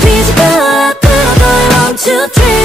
Please go up, go, go, one, two, three.